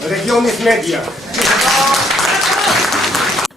Regiony w mediach.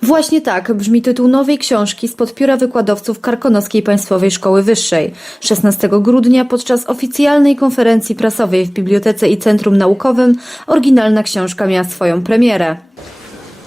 Właśnie tak brzmi tytuł nowej książki spod pióra wykładowców Karkonoskiej Państwowej Szkoły Wyższej. 16 grudnia podczas oficjalnej konferencji prasowej w Bibliotece i Centrum Naukowym oryginalna książka miała swoją premierę.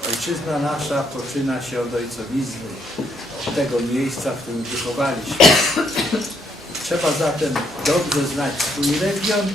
Ojczyzna nasza poczyna się od ojcowizny, od tego miejsca, w którym wychowaliśmy. Trzeba zatem dobrze znać swój region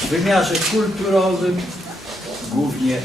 w wymiarze kulturowym. Głównie e,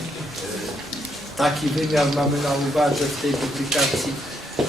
taki wymiar mamy na uwadze w tej publikacji,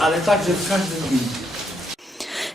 ale także w każdym innym.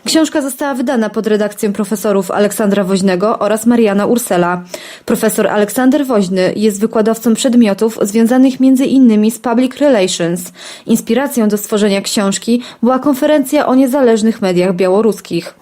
Książka została wydana pod redakcją profesorów Aleksandra Woźnego oraz Mariana Ursela. Profesor Aleksander Woźny jest wykładowcą przedmiotów związanych m.in. z public relations. Inspiracją do stworzenia książki była konferencja o niezależnych mediach białoruskich.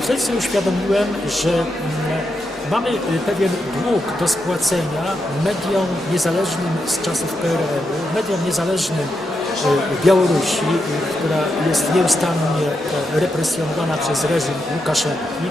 Wtedy sobie uświadomiłem, że mamy y, pewien dług do spłacenia mediom niezależnym z czasów PRL-u, mediom niezależnym y, Białorusi, y, która jest nieustannie e, represjonowana przez reżim Łukaszenki.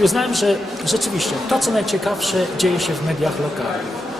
I uznałem, że rzeczywiście to, co najciekawsze, dzieje się w mediach lokalnych.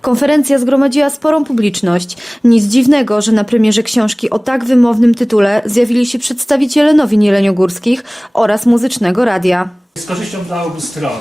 Konferencja zgromadziła sporą publiczność. Nic dziwnego, że na premierze książki o tak wymownym tytule zjawili się przedstawiciele nowin jeleniogórskich oraz muzycznego radia. Z korzyścią dla obu stron.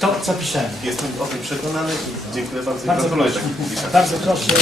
To, co piszemy. Jestem o tym przekonany i dziękuję bardzo. Bardzo proszę. Bardzo proszę.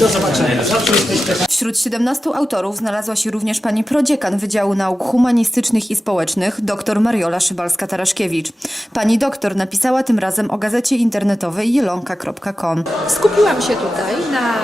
Do zobaczenia. Zawsze jesteście Wśród 17 autorów znalazła się również pani prodziekan Wydziału Nauk Humanistycznych i Społecznych, dr Mariola Szybalska-Taraszkiewicz. Pani doktor napisała tym razem o gazecie internetowej jelonka.com. Skupiłam się tutaj na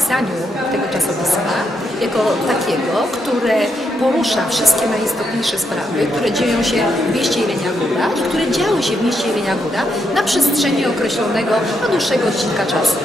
ym, opisaniu tego czasopisma jako takiego, które porusza wszystkie najistotniejsze sprawy, które dzieją się w mieście Jelenia Góra i które działy się w mieście Jelenia Góra na przestrzeni określonego, no dłuższego odcinka czasu.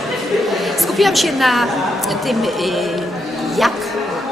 Skupiłam się na tym, y, jak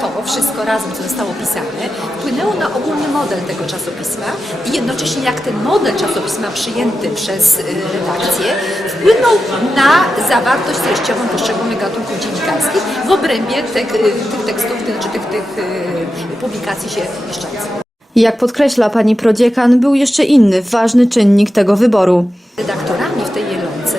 to wszystko razem, co zostało opisane, wpłynęło na ogólny model tego czasopisma i jednocześnie jak ten model czasopisma przyjęty przez y, redakcję wpłynął na zawartość treściową poszczególnych gatunków dziennikarskich w obrębie tych, y, tych tekstów, tych, czy tych, tych y, publikacji się mieszczących. Jak podkreśla pani prodziekan, był jeszcze inny ważny czynnik tego wyboru. Redaktorami w tej Jelonce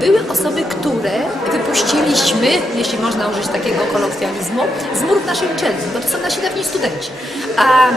były osoby, które wypuściliśmy, jeśli można użyć takiego kolokwializmu, z murów naszej uczelni, bo to są nasi dawni studenci. A y,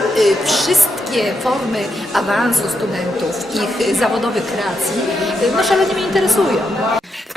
wszystkie formy awansu studentów, ich y, zawodowych kreacji, y, no szalenie mnie interesują.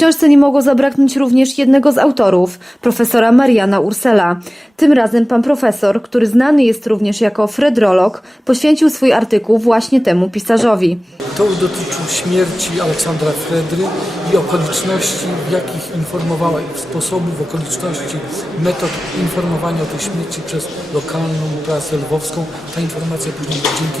Książce nie mogło zabraknąć również jednego z autorów, profesora Mariana Ursela. Tym razem pan profesor, który znany jest również jako fredrolog, poświęcił swój artykuł właśnie temu pisarzowi. To dotyczył śmierci Aleksandra Fredry i okoliczności, w jakich informowała, sposobów, okoliczności, metod informowania o tej śmierci przez lokalną prasę lwowską. Ta informacja później dzięki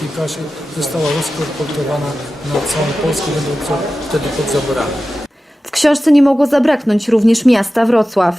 tej prasie została rozkolportowana na całą Polskę, będącą wtedy pod zaborami. Książce nie mogło zabraknąć również miasta Wrocław.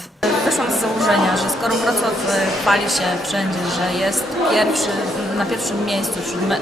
Wyszłam z założenia, że skoro Wrocław e, chwali się wszędzie, że jest pierwszy, na pierwszym miejscu wśród e,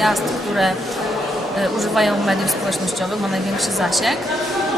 miast, które e, używają mediów społecznościowych, ma największy zasięg,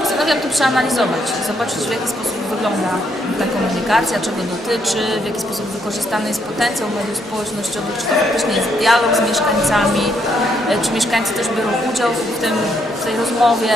postanowiłam to przeanalizować, zobaczyć w jaki sposób wygląda ta komunikacja, czego dotyczy, w jaki sposób wykorzystany jest potencjał mediów społecznościowych, czy to faktycznie jest dialog z mieszkańcami, e, czy mieszkańcy też biorą udział w, tym, w tej rozmowie.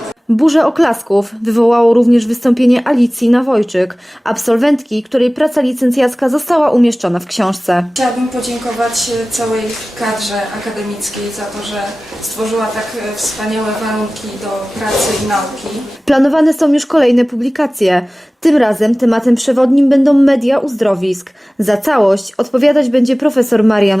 Burzę oklasków wywołało również wystąpienie Alicji Nawojczyk, absolwentki, której praca licencjacka została umieszczona w książce. Chciałabym podziękować całej kadrze akademickiej za to, że stworzyła tak wspaniałe warunki do pracy i nauki. Planowane są już kolejne publikacje. Tym razem tematem przewodnim będą media uzdrowisk. Za całość odpowiadać będzie profesor Marian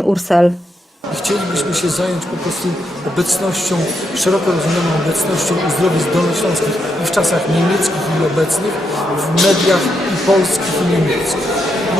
Ursel. Chcielibyśmy się zająć po prostu obecnością, szeroko rozumianą obecnością uzdrowisk dolnośląskich i w czasach niemieckich i obecnych, w mediach i polskich i niemieckich.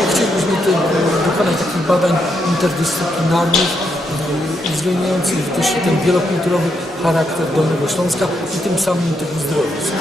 I chcielibyśmy tutaj e, dokonać takich badań interdyscyplinarnych, e, uwzględniających też ten wielokulturowy charakter Dolnego Śląska i tym samym tych uzdrowisk.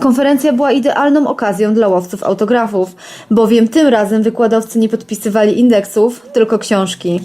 Konferencja była idealną okazją dla łowców autografów, bowiem tym razem wykładowcy nie podpisywali indeksów, tylko książki.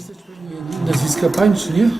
Nazwiska pań, czy nie?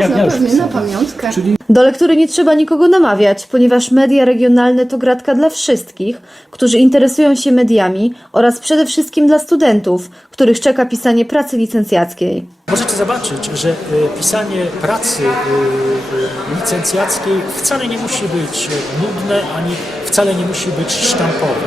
Można ja pewnie na pamiątkę. Do lektury nie trzeba nikogo namawiać, ponieważ media regionalne to gratka dla wszystkich, którzy interesują się mediami oraz przede wszystkim dla studentów, których czeka pisanie pracy licencjackiej. Możecie zobaczyć, że y, pisanie pracy y, y, licencjackiej wcale nie musi być nudne, ani wcale nie musi być sztampowe.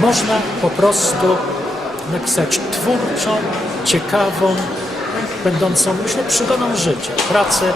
Można po prostu napisać twórczą, ciekawą, będącą, myślę, przygodą życia. Pracę,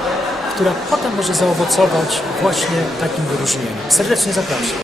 która potem może zaowocować właśnie takim wyróżnieniem. Serdecznie zapraszam.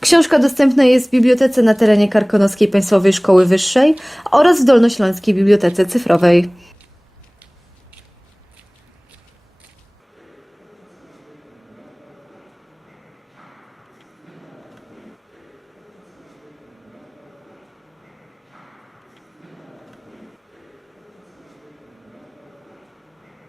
Książka dostępna jest w bibliotece na terenie Karkonoskiej Państwowej Szkoły Wyższej oraz w Dolnośląskiej Bibliotece Cyfrowej.